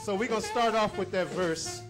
So we're going to start off with that verse.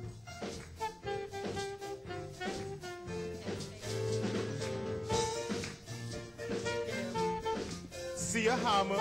See a hammer,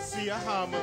see a hammer.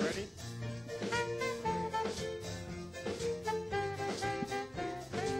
Ready?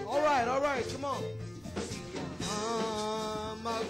All right, all right, come on. See a hammer,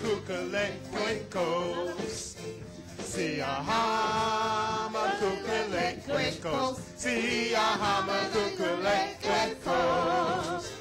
kukale, quinkles. See a hammer, kukale, quinkles. See a hammer, kukale, quinkles.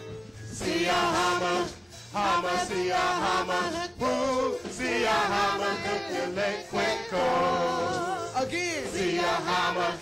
See a hammer, hammer, see a hammer, woo. See a hammer, kukale, quinkles. Again. See a hammer,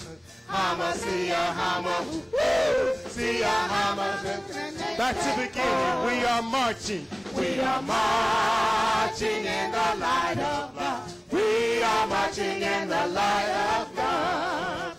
hammer, see a hammer, woo. See a hammer. Back to the beginning. We are marching. We are marching in the light of God. We are marching in the light of God.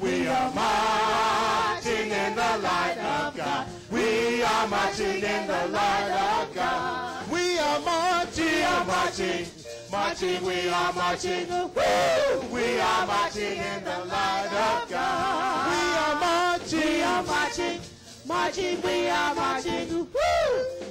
We are marching in the light of God. We are marching in the light of God. We are marching. We are marching. Marching, we are marching. We are marching in the light of God. We are marching. We are marching. Marching, we are marching. Woo!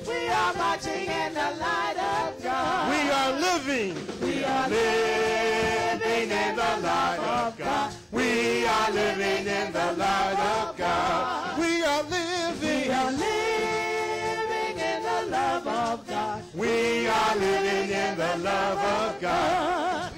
We are marching in the light of God. We are living. We are living in the light of God. We are living in the light of God. We are living. We are living in the love of God. We are living in the love of God.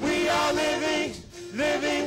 We are living, living,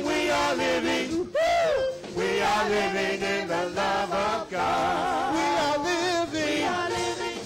are living in the love of God. We are living. We are living,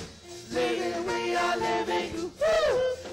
living, we are living.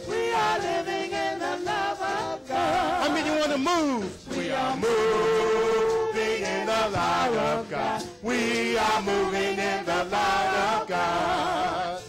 We are living in the love of God. I mean, you want to move. We are moving in the light of God. We are moving in the light of God.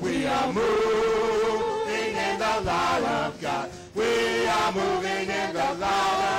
We are moving in the light of God. We are moving in the light of God.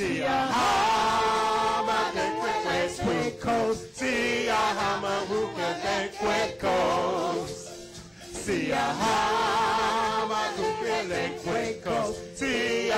See a hammer. Get quick, coast. See a hammer who can get quick coast. See a hammer who can get quick coast. See a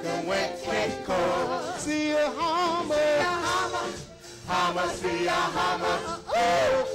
can get quick coast. See a hammer. Hammer, see a hammer. Oh,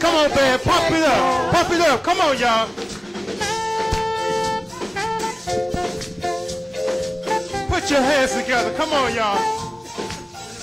Come on, band, pump it up, pump it up. Come on, y'all. Put your hands together. Come on, y'all.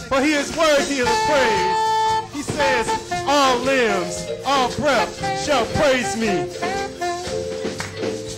For he is worthy of praise. He says, all limbs, all breath shall praise me.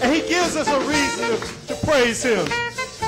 And he gives us a reason to, to praise him.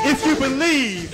If you believe,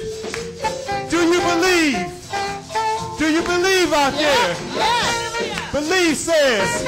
do you believe? Do you believe out there? Believe says,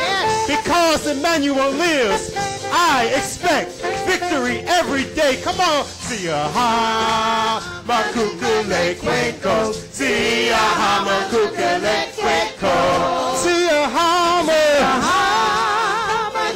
because Emmanuel lives, I expect victory every day. Come on. See a ha, ma kukule kweko. See a ha, ma kukule kweko. See a ha,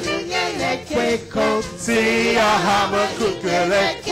ding-a-ling, kweko. See a ha, kukule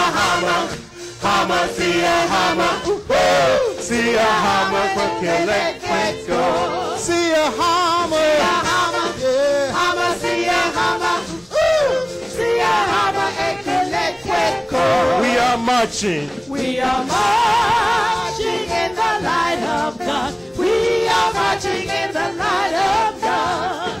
See a hammer, kukule kweko. See a hammer. hammer. Yeah. Hammer, see a hammer. Ooh! See a hammer, ekele kweko. We are marching. We are marching in the light of God. We are marching in the light of God.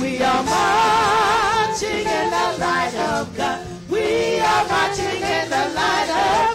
We are marching in the light of God. We are marching in the light of God.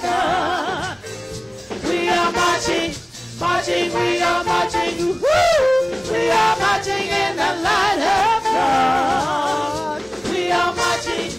We are marching. Woo! We are marching in the light of God. We are marching,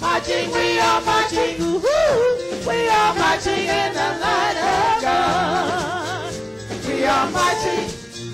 marching, we are marching. Woo! We are marching in the light of God. We are marching,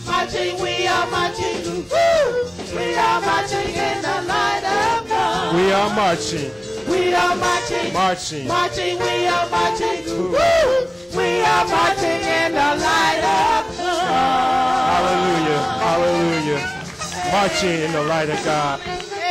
marching, we are marching. Woo! We are marching in the light of God. We are marching. We are marching. Marching. Marching, we are marching. Woo! Are marching in the light of God. Hallelujah. Hallelujah. Marching in the light of God.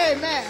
Amen.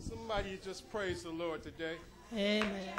Somebody just praise the Lord today. Amen.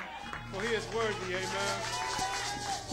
For he is worthy, amen.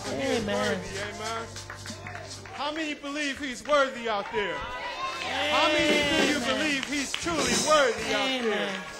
For he is worthy, amen. How many believe he's worthy out there? How many do you believe he's truly worthy out there?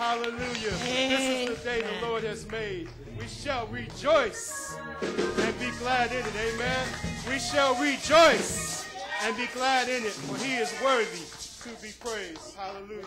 Amen. Hallelujah. This is the day the Lord has made. We shall rejoice and be glad in it. Amen. We shall rejoice and be glad in it, for he is worthy to be praised. Hallelujah.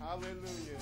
Hallelujah.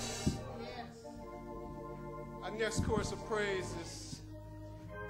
Our next chorus of praise is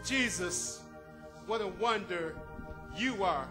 Jesus, what a wonder you are.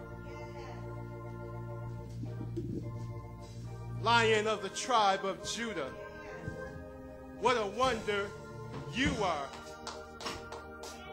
Lion of the tribe of Judah, what a wonder you are.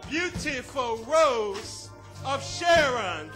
Beautiful rose of Sharon,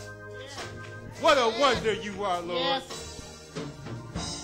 what a wonder you are, Lord.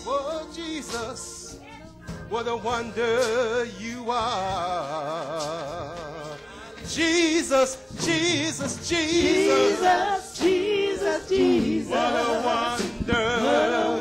Oh, Jesus, what a wonder you are. Jesus, Jesus, Jesus, Jesus, Jesus, Jesus. what a wonder. What a wonder you are.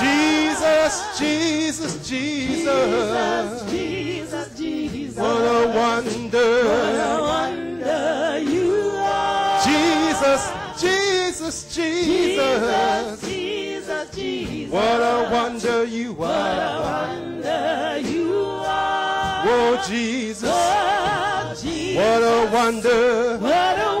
Jesus, Jesus, Jesus, Jesus, Jesus, what a What wonder. a wonder you are. Jesus, Jesus, Jesus, Jesus, Jesus, what a wonder you What a are. wonder you are. Oh, Jesus, Oh, Jesus. what a wonder. What a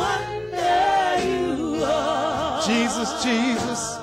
wonder you are. Jesus, Jesus,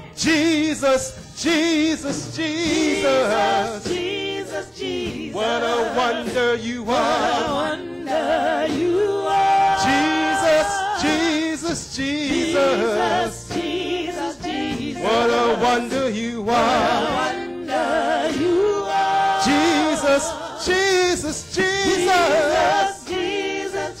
Jesus, Jesus, Jesus, Jesus, Jesus, what a wonder you What are. wonder you are. Jesus, Jesus, Jesus, Jesus, Jesus, Jesus. what a wonder you are. wonder you are. Jesus, Jesus, Jesus, Jesus, Jesus,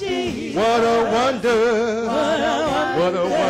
Jesus. what a wonder. What a What a wonder.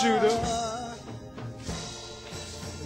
Judah.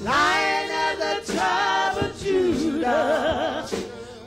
Lion of the tribe of Judah,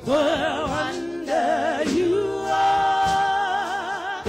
what a wonder you are.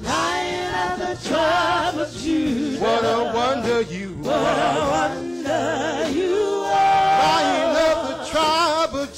Lion of the tribe of Judah, What a wonder you what are. a wonder you are. Lion of the tribe of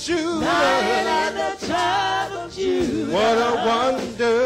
Lion of the tribe of Judah, What a wonder.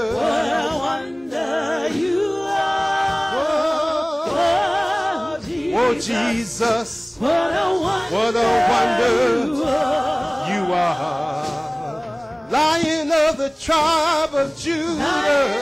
Jesus, what a wonder, what a wonder you are. you are. Lion of the tribe of Lion Judah.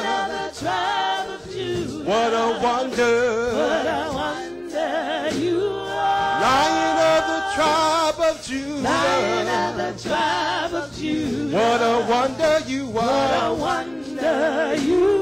of the tribe of Judah, What a wonder. what a wonder you are. Lion of the tribe of Lion Judah. of the tribe of Judah, What a wonder you what a wonder you are.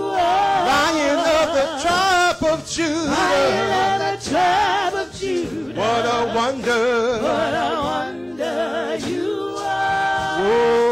Of Judah. of the tribe of Judah, What a wonder. what a wonder you are. Oh,